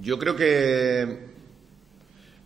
Yo creo que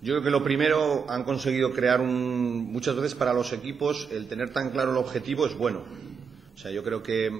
yo creo que lo primero han conseguido crear un muchas veces para los equipos el tener tan claro el objetivo es bueno. O sea, yo creo que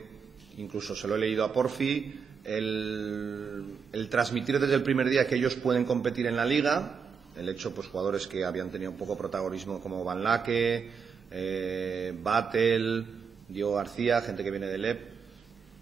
incluso se lo he leído a Porfi el, transmitir desde el primer día que ellos pueden competir en la liga, el hecho pues jugadores que habían tenido un poco protagonismo como Van Laque, eh, Battle, Diego García, gente que viene del EP,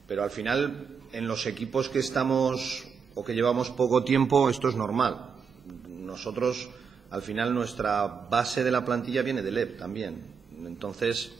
pero al final en los equipos que estamos o que llevamos poco tiempo esto es normal. Nosotros al final nuestra base de la plantilla viene del EP también. Entonces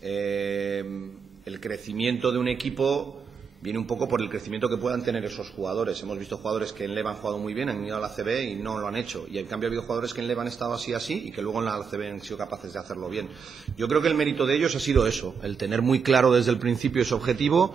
eh, el crecimiento de un equipo viene un poco por el crecimiento que puedan tener esos jugadores. Hemos visto jugadores que en Leva han jugado muy bien, han ido a la CB y no lo han hecho. Y en cambio ha habido jugadores que en Leva han estado así así y que luego en la CB han sido capaces de hacerlo bien. Yo creo que el mérito de ellos ha sido eso, el tener muy claro desde el principio ese objetivo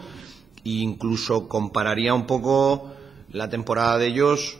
e incluso compararía un poco la temporada de ellos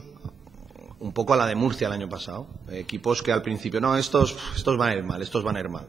un poco a la de Murcia el año pasado. Equipos que al principio, no, estos, estos van a ir mal, estos van a ir mal.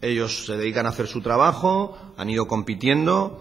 Ellos se dedican a hacer su trabajo, han ido compitiendo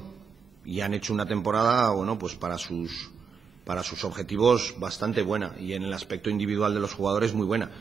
y han hecho una temporada, bueno, pues para sus, para sus objetivos bastante buena y en el aspecto individual de los jugadores muy buena.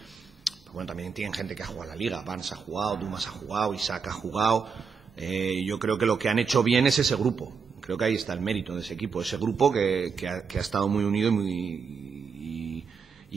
bueno, también tienen gente que ha jugado la liga, Vance ha jugado, Dumas ha jugado, Isaac ha jugado. Eh, yo creo que lo que han hecho bien es ese grupo. Creo que ahí está el mérito de ese equipo, ese grupo que, que, ha, estado muy unido y,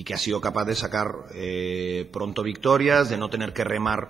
que ha sido capaz de sacar eh, pronto victorias, de no tener que remar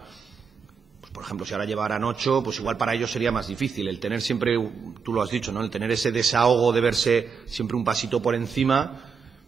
por ejemplo, si ahora llevaran ocho, pues igual para ellos sería más difícil. El tener siempre, tú lo has dicho, ¿no? El tener ese desahogo de verse siempre un pasito por encima,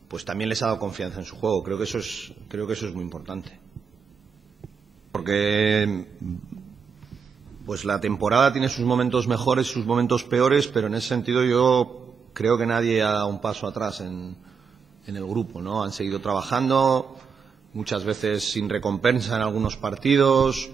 pues también les ha dado confianza en su juego. Creo que eso es, creo que eso es muy importante. Porque pues la temporada tiene sus momentos mejores, sus momentos peores, pero en ese sentido yo creo que nadie ha dado un paso atrás en, en el grupo, ¿no? Han seguido trabajando, muchas veces sin recompensa en algunos partidos,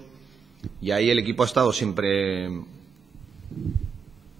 y ahí el equipo ha estado siempre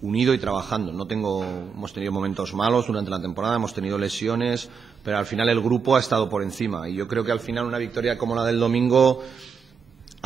unido y trabajando. No tengo, hemos tenido momentos malos durante la temporada, hemos tenido lesiones, pero al final el grupo ha estado por encima. Y yo creo que al final una victoria como la del domingo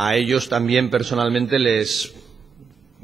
a ellos también personalmente les,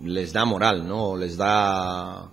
les da moral, ¿no? Les da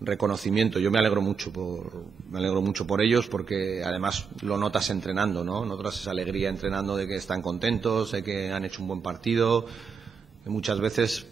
reconocimiento. Yo me alegro mucho por me alegro mucho por ellos porque además lo notas entrenando, ¿no? Notas esa alegría entrenando de que están contentos, de que han hecho un buen partido. Muchas veces,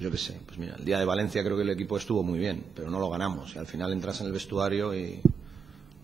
yo qué sé, pues mira, el día de Valencia creo que el equipo estuvo muy bien, pero no lo ganamos. Y al final entras en el vestuario y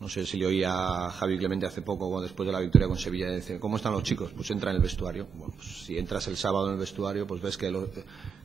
no sé si le oí a Javi Clemente hace poco, después de la victoria con Sevilla, dice, ¿cómo están los chicos? Pues entra en el vestuario. Bueno, pues si entras el sábado en el vestuario, pues ves que, lo,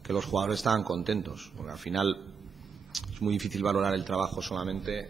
que los jugadores estaban contentos. Porque al final es muy difícil valorar el trabajo solamente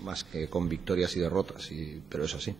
más que con victorias y derrotas, pero es así.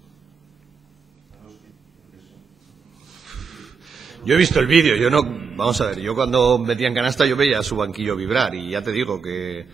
Yo he visto el vídeo, yo no, vamos a ver, yo cuando metía en canasta yo veía su banquillo vibrar y ya te digo que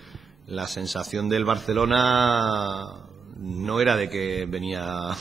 la sensación del Barcelona no era de que venía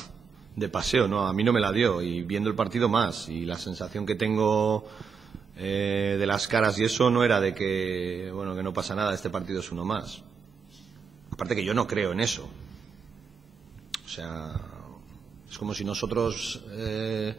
de paseo, no, a mí no me la dio y viendo el partido más y la sensación que tengo eh, de las caras y eso no era de que, bueno, que no pasa nada, este partido es uno más. Aparte que yo no creo en eso. O sea, es como si nosotros eh,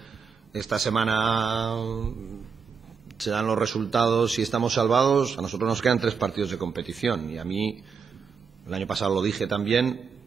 esta semana se dan los resultados y estamos salvados, a nosotros nos quedan tres partidos de competición y a mí, el año pasado lo dije también,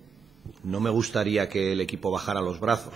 no me gustaría que el equipo bajara los brazos.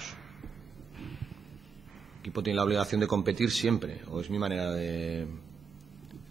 Equipo tiene la obligación de competir siempre, o es mi manera de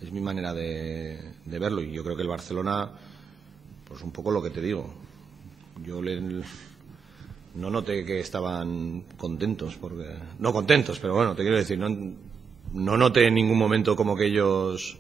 es mi manera de, de verlo. Y yo creo que el Barcelona pues un poco lo que te digo. Yo le, no noté que estaban contentos porque no contentos pero bueno te quiero decir no, no noté en ningún momento como que ellos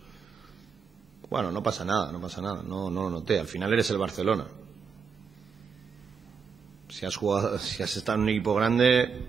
bueno no pasa nada no pasa nada no no lo noté. Al final eres el Barcelona si has jugado si has estado en un equipo grande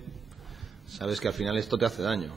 sabes que al final esto te hace daño.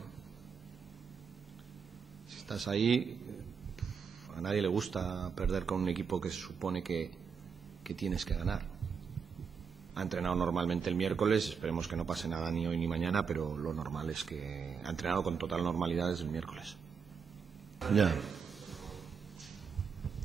Si estás ahí, a nadie le gusta perder con un equipo que se supone que, que tienes que ganar. Ha entrenado normalmente el miércoles, esperemos que no pase nada ni hoy ni mañana, pero lo normal es que ha entrenado con total normalidad desde el miércoles. Ya.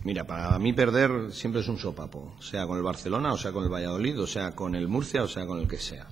Mira, para mí perder siempre es un sopapo, sea con el Barcelona, o sea con el Valladolid, o sea con el Murcia, o sea con el que sea.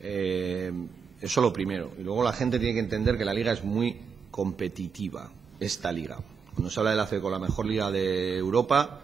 Eh, eso lo primero. Y luego la gente tiene que entender que la liga es muy competitiva, esta liga. Cuando se habla de la CECO, la mejor liga de Europa,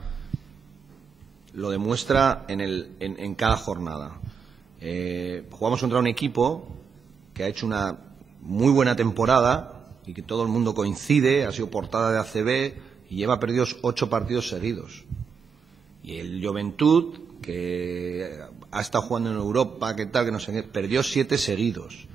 lo demuestra en, el, en, en cada jornada. Eh, jugamos contra un equipo que ha hecho una muy buena temporada y que todo el mundo coincide, ha sido portada de ACB y lleva perdidos ocho partidos seguidos. Y el Juventud, que ha estado jugando en Europa, que tal, que no sé qué, perdió siete seguidos.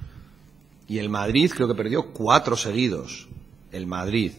Y el Madrid creo que perdió cuatro seguidos. El Madrid.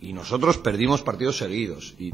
Y nosotros perdimos partidos seguidos. Y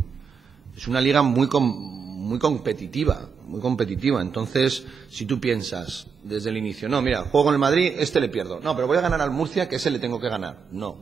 es una liga muy, muy competitiva, muy competitiva. Entonces, si tú piensas desde el inicio, no, mira, juego con el Madrid, este le pierdo. No, pero voy a ganar al Murcia, que ese le tengo que ganar. No.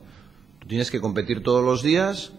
Tienes que competir todos los días.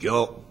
Yo,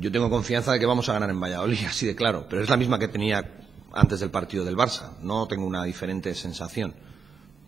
yo tengo confianza de que vamos a ganar en Valladolid, así de claro. Pero es la misma que tenía antes del partido del Barça. No tengo una diferente sensación.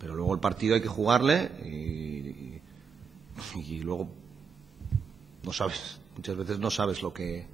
Pero luego el partido hay que jugarle y, y luego no sabes muchas veces no sabes lo que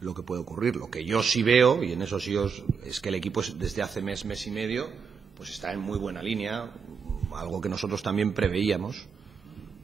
lo que puede ocurrir. Lo que yo sí veo, y en eso sí os, es que el equipo desde hace mes, mes y medio, pues está en muy buena línea, algo que nosotros también preveíamos.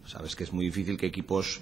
Sabes que es muy difícil que equipos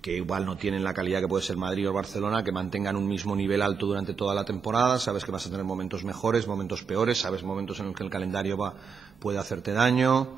que igual no tienen la calidad que puede ser Madrid o Barcelona, que mantengan un mismo nivel alto durante toda la temporada, sabes que vas a tener momentos mejores, momentos peores, sabes momentos en los que el calendario va, puede hacerte daño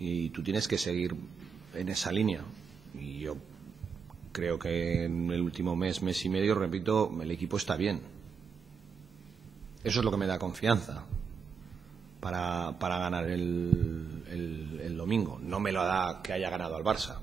y tú tienes que seguir en esa línea. Y yo creo que en el último mes, mes y medio, repito, el equipo está bien. Eso es lo que me da confianza para, para ganar el, el, el domingo. No me lo da que haya ganado al Barça.